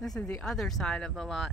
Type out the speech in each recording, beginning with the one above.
This is the other side of the lot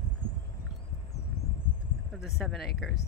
of the seven acres.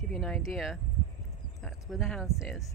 Give you an idea. That's where the house is.